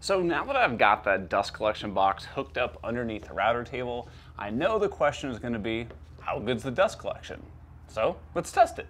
So now that I've got that dust collection box hooked up underneath the router table, I know the question is gonna be, how good's the dust collection? So let's test it.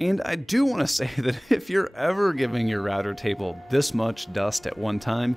And I do want to say that if you're ever giving your router table this much dust at one time,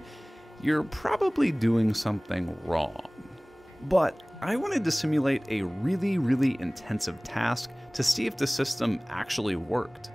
you're probably doing something wrong. But I wanted to simulate a really, really intensive task to see if the system actually worked.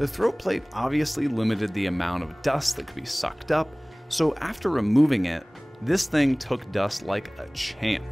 The throat plate obviously limited the amount of dust that could be sucked up, so after removing it, this thing took dust like a champ.